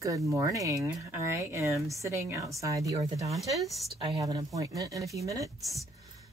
Good morning. I am sitting outside the orthodontist. I have an appointment in a few minutes,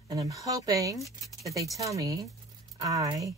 and I'm hoping that they tell me I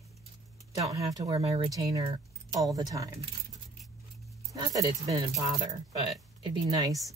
don't have to wear my retainer all the time. Not that it's been a bother, but it'd be nice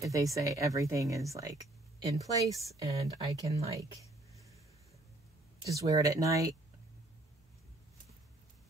if they say everything is like in place and I can like just wear it at night.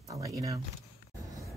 I'll let you know.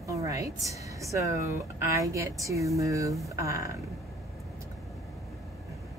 All right, so I get to move, um,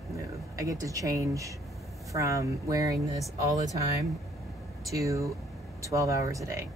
move. I get to change from wearing this all the time to 12 hours a day.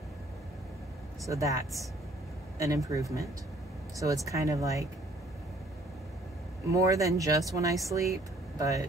So that's an improvement. So it's kind of like more than just when I sleep, but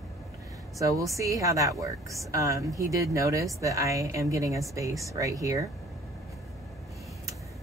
so we'll see how that works. Um, he did notice that I am getting a space right here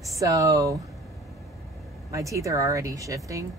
so my teeth are already shifting.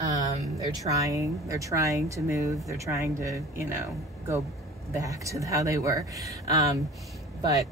Um, they're trying, they're trying to move. They're trying to, you know, go back to how they were. Um, but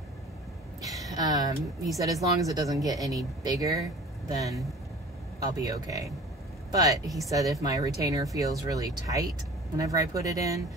um, he said as long as it doesn't get any bigger, then I'll be okay. But he said if my retainer feels really tight whenever I put it in,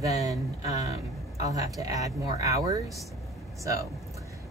then um, I'll have to add more hours. So,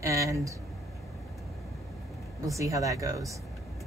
and we'll see how that goes.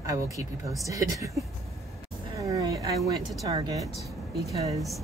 I will keep you posted. All right, I went to Target because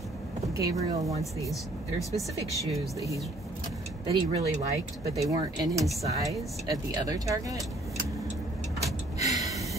Gabriel wants these. There are specific shoes that he's that he really liked, but they weren't in his size at the other Target.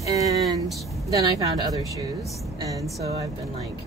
And then I found other shoes, and so I've been like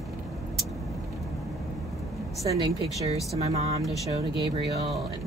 sending pictures to my mom to show to Gabriel and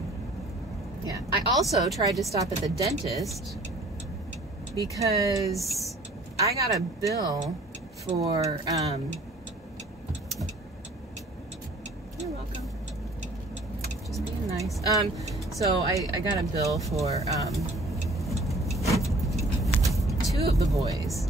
yeah. I also tried to stop at the dentist because I got a bill for, um, you're welcome. Just being nice. Um, so I, I got a bill for, um, two of the boys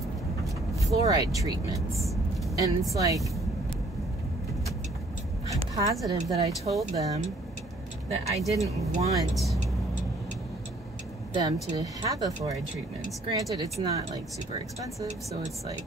fluoride treatments. And it's like, I'm positive that I told them that I didn't want them to have the fluoride treatments. Granted, it's not like super expensive, so it's like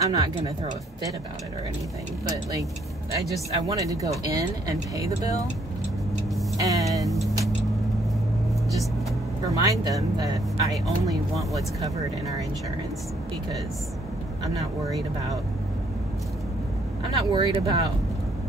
I'm not gonna throw a fit about it or anything. But like, I just I wanted to go in and pay the bill and just remind them that I only want what's covered in our insurance because I'm not worried about I'm not worried about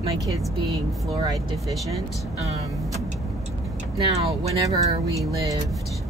my kids being fluoride deficient. Um, now, whenever we lived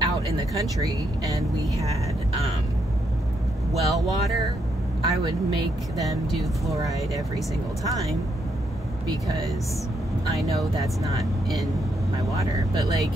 out in the country and we had um, well water, I would make them do fluoride every single time because I know that's not in my water. But like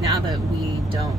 now that we don't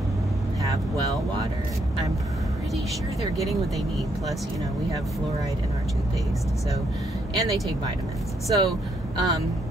have well water, I'm pretty sure they're getting what they need. Plus, you know, we have fluoride in our toothpaste. So, and they take vitamins. So, um,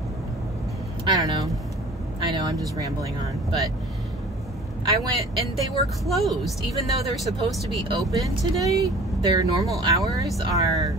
I don't know. I know I'm just rambling on, but I went and they were closed, even though they're supposed to be open today. Their normal hours are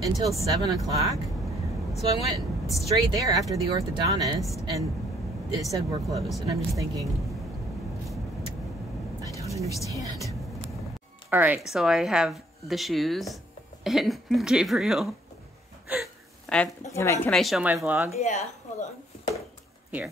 until seven o'clock. So I went straight there after the orthodontist and it said we're closed. And I'm just thinking, I don't understand. All right, so I have the shoes and Gabriel. I have, can I can I show my vlog? Yeah, hold on. Here.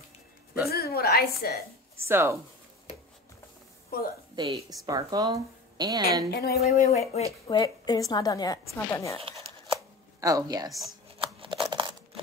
This is what I said. So Hold on. they sparkle and, And, and wait, wait, wait, wait, wait, wait. It's not done yet. It's not done yet. oh yes.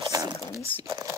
So,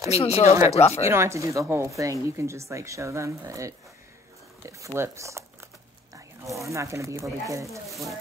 I mean, you don't have to rougher. do, you don't have to do the whole thing. You can just like show them that it it flips. I, oh, I'm not gonna be able to get it. to flip.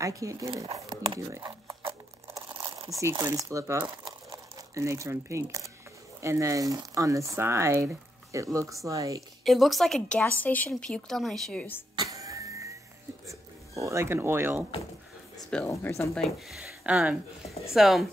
I can't get it. You do it. The sequins flip up and they turn pink. And then on the side, it looks like It looks like a gas station puked on my shoes. like an oil spill or something. Um, so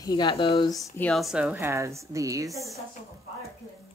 he got those. He also has these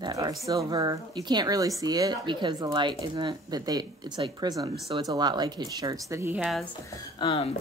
that are silver. You can't really see it because the light isn't, but they it's like prisms, so it's a lot like his shirts that he has. Um,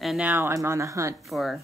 and now I'm on the hunt for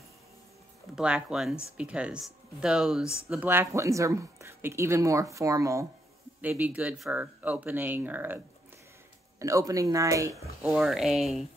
black ones because those the black ones are like even more formal they'd be good for opening or a, an opening night or a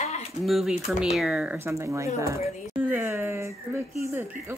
Ah, movie premiere or something like I'm gonna wear that. Look, looky, looky. Oh,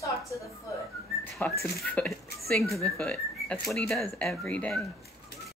Talk to the foot. talk to the foot, sing to the foot. That's what he does every day.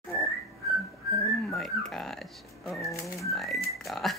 Oh my gosh. Oh my gosh.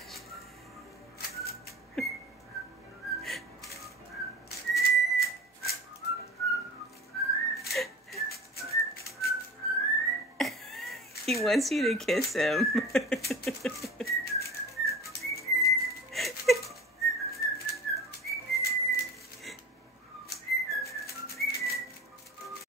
Wants you to kiss him.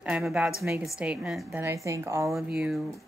I'm about to make a statement that I think all of you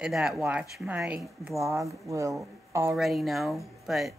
that watch my blog will already know, but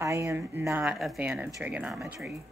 I am not a fan of trigonometry.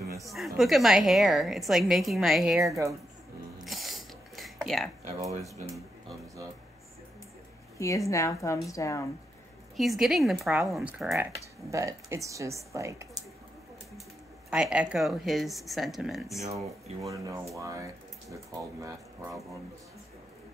Infamous. Look at my hair. It's like making my hair go. Mm. Yeah, I've always been thumbs up. he is now thumbs down. He's getting the problems correct, but it's just like I echo his sentiments. You know, you want to know why they're called math problems?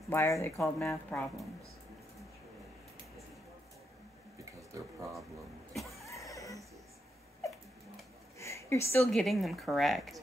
Why are they called math problems? Because they're problems. You're still getting them correct,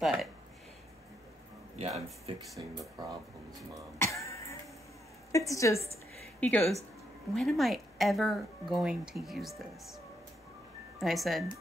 but Yeah, I'm fixing the problems, Mom. it's just, he goes, When am I ever going to use this? And I said,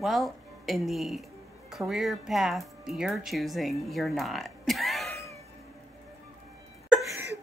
Well, in the career path you're choosing, you're not.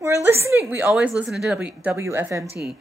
we're listening, we always listen to w- WFMT,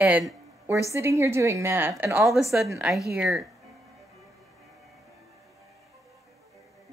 and we're sitting here doing math, and all of a sudden I hear.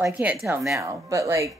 Well, I can't tell now, but like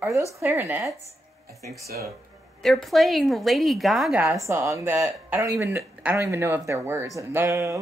Are those clarinets? I think so. They're playing the Lady Gaga song that I don't even I don't even know if they're words. I'm like,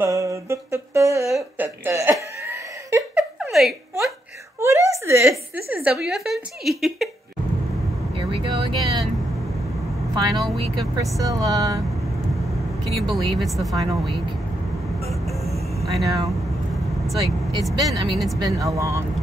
what what is this? This is WFMT. Here we go again. Final week of Priscilla. Can you believe it's the final week? I know. It's like it's been I mean it's been a long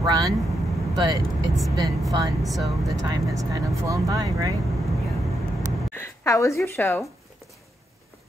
run, but it's been fun, so the time has kind of flown by, right? Yeah. How was your show?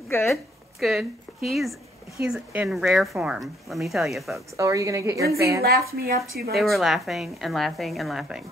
Good, good. He's he's in rare form. Let me tell you, folks. Oh, are you gonna get your Lindsay fan? laughed me up too much. They were laughing and laughing and laughing.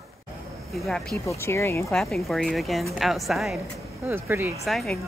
You got people cheering and clapping for you again outside. It was pretty exciting.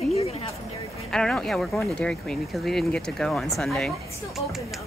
What do you think you're gonna have from Dairy Queen? I don't know. Yeah, we're going to Dairy Queen because we didn't get to go on Sunday. it's still open though.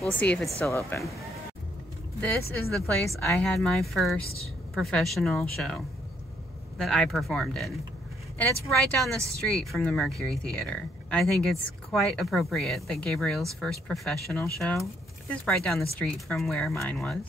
We'll see if it's still open. This is the place I had my first professional show that I performed in. And it's right down the street from the Mercury Theater. I think it's quite appropriate that Gabriel's first professional show is right down the street from where mine was.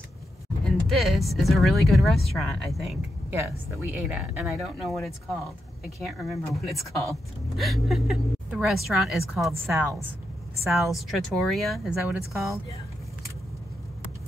And this is a really good restaurant, I think. Yes, that we ate at. And I don't know what it's called. I can't remember what it's called. the restaurant is called Sal's. Sal's Trattoria, is that what it's called? Yeah.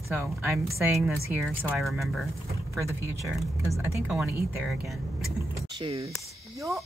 So I'm saying this here so I remember for the future because I think I want to eat there again. Shoes. Yo.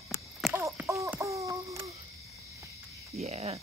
Oh oh oh. Yeah.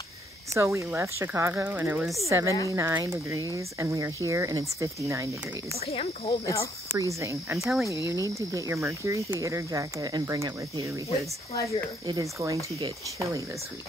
So we left Chicago and it was 79 degrees and we are here and it's 59 degrees. Okay, I'm cold now. It's freezing. I'm telling you, you need to get your Mercury Theater jacket and bring it with you because With pleasure. it is going to get chilly this week.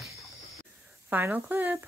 Final clip.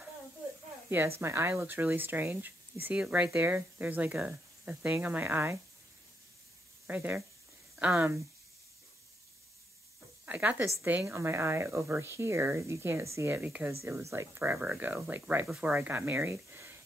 Yes, my eye looks really strange. You see it right there? There's like a, a thing on my eye. Right there. Um I got this thing on my eye over here. You can't see it because it was like forever ago, like right before I got married.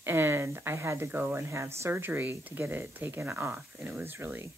And I had to go and have surgery to get it taken off. And it was really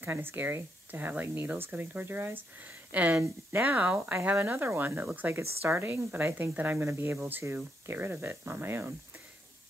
kind of scary to have like needles coming towards your eyes. And now I have another one that looks like it's starting, but I think that I'm going to be able to get rid of it on my own.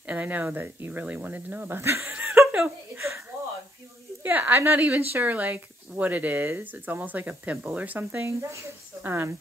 And I know that you really wanted to know about that. I don't know. It's a vlog. People use it. Yeah, I'm not even sure like what it is. It's almost like a pimple or something. That shit's so Um,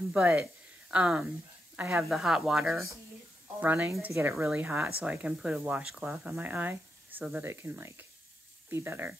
but um, I have the hot water running to get it really hot so I can put a washcloth on my eye so that it can like be better.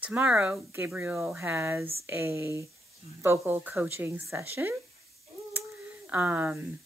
tomorrow, Gabriel has a vocal coaching session um,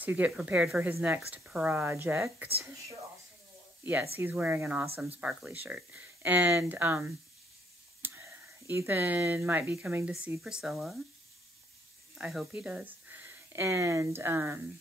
to get prepared for his next project. Yes, he's wearing an awesome sparkly shirt. And um, Ethan might be coming to see Priscilla. I hope he does. And um,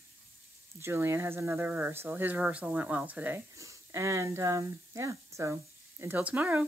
Julian has another rehearsal. His rehearsal went well today. And um, yeah, so until tomorrow.